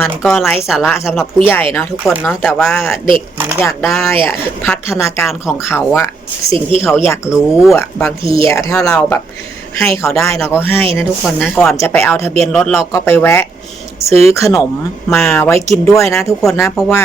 มันก็ไร้สาระสำหรับผู้ใหญ่เนาะทุกคนเนาะแต่ว่าเด็กมันอยากได้อะพัฒนาการของเขาอะสิ่งที่เขาอยากรู้อะบางทีอะถ้าเราแบบให้เขาได้เราก็ให้นะทุกคนนะก่อนจะไปเอาทะเบียนรถเราก็ไปแวะ ซื้อขนมมาไว้กินด้วยนะ ทุกคนนะ เพราะว่า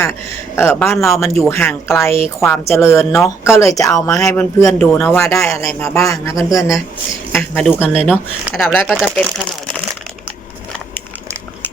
เออบ้านเรามันอยู่ห่างไกลความเจริญเนาะก็เลยจะเอามาให้เพื่อนๆดูนะว่าได้อะไรมาบ้างนะเพื่อนๆนะอะมาดูกันเลยเนาะอันดับแรกก็จะเป็นขนม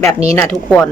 แบบนี้นะทุกคน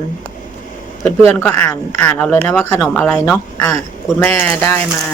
เพื่อนๆก็อ่านอ่านเอาเลยนะว่าขนมอะไรเนาะอะคุณแม่ได้มา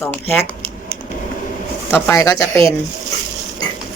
สองแพ็คต่อไปก็จะเป็น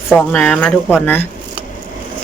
ฟองน้ำนะทุกคนนะ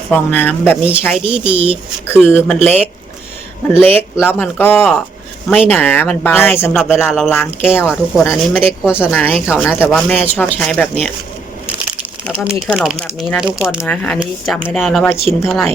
ฟองน้ำแบบนี้ใช้ดีดีๆคือมันเล็ก มันเล็กแล้วมันก็ไม่หนา มันเบาง่ายสำหรับเวลาเราล้างแก้วอะทุกคนอันนี้ไม่ได้โฆษณาให้เขานะ แต่ว่าแม่ชอบใช้แบบเนี้ยแล้วก็มีขนมแบบนี้นะทุกคนนะ อันนี้จำไม่ได้แล้วว่าชิ้นเท่าไหร่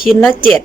ชิ้นละเจ็ด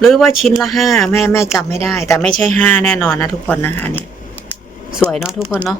หรือว่าชิ้นละห้าแม่แม่จำไม่ได้ แต่ไม่ใช่ห้าแน่นอนนะทุกคนนะอันนี้สวยเนาะทุกคนเนาะ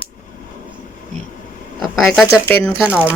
ต่อไปก็จะเป็นขนม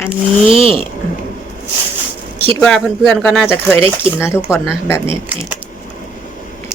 อันนี้ คิดว่าเพื่อนๆก็น่าจะเคยได้กินนะทุกคนนะแบบนี้เนี่ย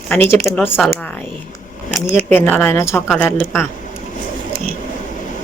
อันนี้จะเป็นรสสาหร่าย อันนี้จะเป็นอะไรนะช็อกโกแลตหรือเปล่า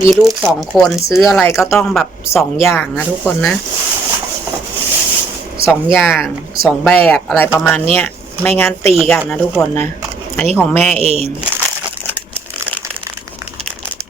มีลูกสองคนซื้ออะไรก็ต้องแบบสองอย่างนะทุกคนนะ สองอย่างสองแบบอะไรประมาณเนี้ยไม่งั้นตีกันนะทุกคนนะ อันนี้ของแม่เอง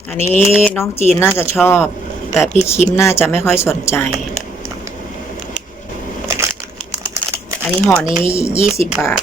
อันนี้น้องจีนน่าจะชอบ แต่พี่คิมน่าจะไม่ค่อยสนใจ อันนี้ห่อนี้ยี่สิบบาท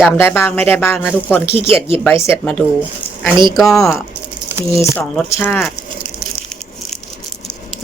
จำได้บ้างไม่ได้บ้างนะทุกคนขี้เกียจหยิบใบเสร็จมาดู อันนี้ก็มีสองรสชาติ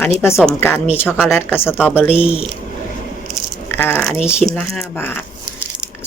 อันนี้ผสมกันมีช็อกโกแลตกับสตรอเบอรี่อ่าอันนี้ชิ้นละห้าบาท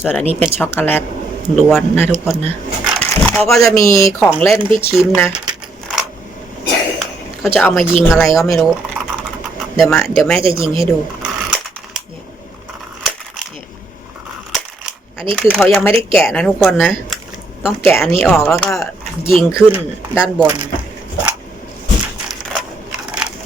ส่วนอันนี้เป็นช็อกโกแลตล้วนนะทุกคนนะเขาก็จะมีของเล่นพี่คิมนะเขาจะเอามายิงอะไรก็ไม่รู้ เดี๋ยวมาเดี๋ยวแม่จะยิงให้ดูเนี่ยเนี่ยอันนี้คือเขายังไม่ได้แกะนะทุกคนนะ ต้องแกะอันนี้ออกแล้วก็ยิงขึ้นด้านบน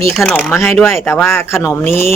มีขนมมาให้ด้วย แต่ว่าขนมนี้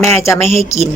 แม่จะไม่ให้กิน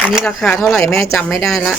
อันนี้ราคาเท่าไหร่แม่จำไม่ได้ละ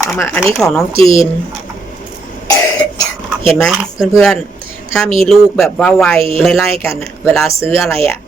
เอามา อันนี้ของน้องจีน เห็นไหมเพื่อนๆ ถ้ามีลูกแบบว่าวัยไล่ๆกันอะเวลาซื้ออะไรอะ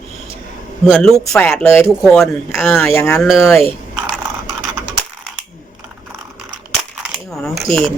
เหมือนลูกแฝดเลยทุกคน อ่า อย่างนั้นเลยนี่ของน้องจีน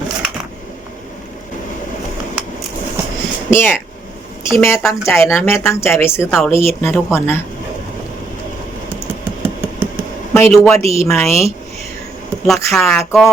เนี่ย ที่แม่ตั้งใจนะ แม่ตั้งใจไปซื้อเตารีดนะทุกคนนะ ไม่รู้ว่าดีไหม ราคาก็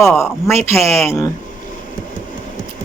ไม่แพง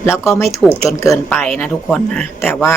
แล้วก็ไม่ถูกจนเกินไปนะทุกคนนะ แต่ว่า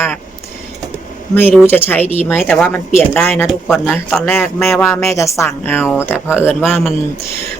ไม่รู้จะใช้ดีไหม แต่ว่ามันเปลี่ยนได้นะทุกคนนะ ตอนแรกแม่ว่าแม่จะสั่งเอา แต่พอเอิญว่ามัน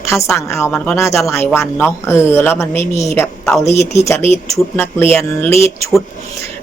ถ้าสั่งเอามันก็น่าจะหลายวันเนาะเออ แล้วมันไม่มีแบบเตารีดที่จะรีดชุดนักเรียนรีดชุด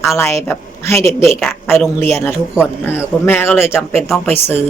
อะไรแบบให้เด็กๆอะ่ะ ไปโรงเรียนนะทุกคนเออคุณแม่ก็เลยจำเป็นต้องไปซื้อ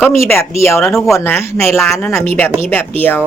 ก็มีแบบเดียวนะทุกคนนะ ในร้านนั่นนะมีแบบนี้แบบเดียว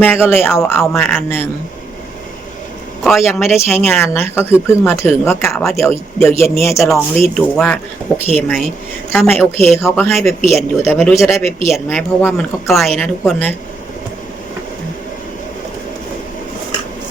แม่ก็เลยเอาเอามาอันหนึ่ง ก็ยังไม่ได้ใช้งานนะ ก็คือเพิ่งมาถึงก็กะว่าเดี๋ยวเดี๋ยวเย็นนี้จะลองรีดดูว่าโอเคไหม ถ้าไม่โอเคเขาก็ให้ไปเปลี่ยนอยู่ แต่ไม่รู้จะได้ไปเปลี่ยนไหม เพราะว่ามันก็ไกลนะทุกคนนะ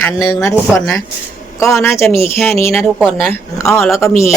อันหนึงนะทุกคนนะ ก็น่าจะมีแค่นี้นะทุกคนนะ อ้อแล้วก็มี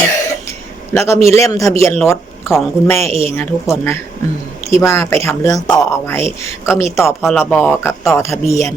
แล้วก็มีเล่มทะเบียนรถของคุณแม่เองนะทุกคนนะอืมที่ว่าไปทำเรื่องต่อเอาไว้ ก็มีต่อพรบกับต่อทะเบียน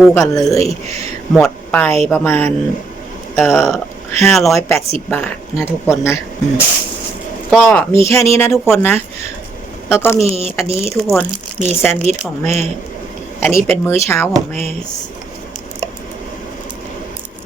คู่กันเลย หมดไปประมาณ เอ่อห้าร้อยแปดสิบบาทนะทุกคนนะก็มีแค่นี้นะทุกคนนะ แล้วก็มีอันนี้ทุกคนมีแซนด์วิชของแม่ อันนี้เป็นมื้อเช้าของแม่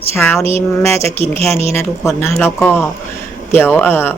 เช้านี้แม่จะกินแค่นี้นะทุกคนนะ แล้วก็เดี๋ยวเอ่อ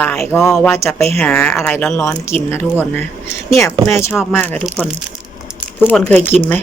บ่ายๆก็ว่าจะไปหาอะไรร้อนๆกินนะทุกคนนะ เนี่ยคุณแม่ชอบมากเลยทุกคน ทุกคนเคยกินไหม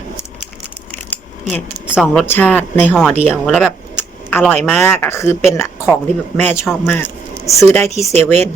เนี่ยสองรสชาติในห่อเดียวแล้วแบบอร่อยมากอะคือเป็นของที่แบบแม่ชอบมาก ซื้อได้ที่เซเว่น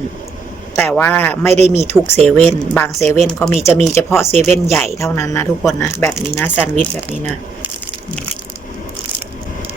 แต่ว่าไม่ได้มีทุกเซเว่นบางเซเว่นก็มีจะมีเฉพาะเซเว่นใหญ่เท่านั้นนะทุกคนนะ แบบนี้นะแซนด์วิชแบบนี้นะ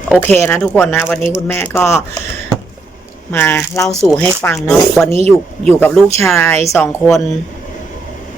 โอเคนะทุกคนนะ วันนี้คุณแม่ก็มาเล่าสู่ให้ฟังเนาะวันนี้อยู่อยู่กับลูกชายสองคน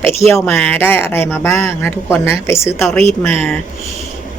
ไปเที่ยวมาได้อะไรมาบ้างนะทุกคนนะ ไปซื้อเตารีดมา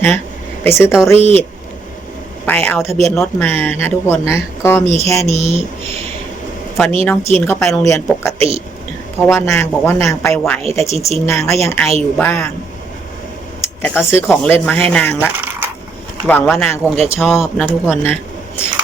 นะ ไปซื้อเตารีด ไปเอาทะเบียนรถมานะทุกคนนะ ก็มีแค่นี้วันนี้น้องจีนก็ไปโรงเรียนปกติ เพราะว่านางบอกว่านางไปไหว แต่จริง ๆ นางก็ยังไออยู่บ้าง แต่ก็ซื้อของเล่นมาให้นางละ หวังว่านางคงจะชอบนะทุกคนนะ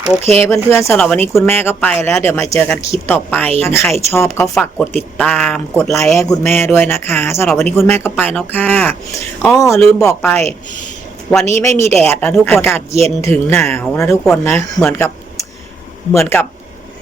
โอเคเพื่อนๆสำหรับวันนี้คุณแม่ก็ไปแล้ว เดี๋ยวมาเจอกันคลิปต่อไปถ้าใครชอบก็ฝากกดติดตาม กดไลค์ให้คุณแม่ด้วยนะคะสำหรับวันนี้คุณแม่ก็ไปแล้วค่ะอ้อลืมบอกไป วันนี้ไม่มีแดดนะทุกคนอากาศเย็นถึงหนาวนะทุกคนนะเหมือนกับเหมือนกับ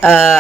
เอ่อ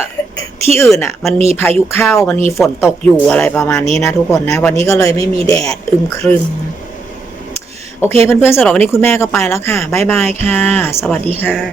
ที่อื่นอะ มันมีพายุเข้ามันมีฝนตกอยู่อะไรประมาณนี้นะทุกคนนะ วันนี้ก็เลยไม่มีแดดอึมครึมโอเคเพื่อนๆสำหรับวันนี้คุณแม่ก็ไปแล้วค่ะบ๊ายบายค่ะ สวัสดีค่ะ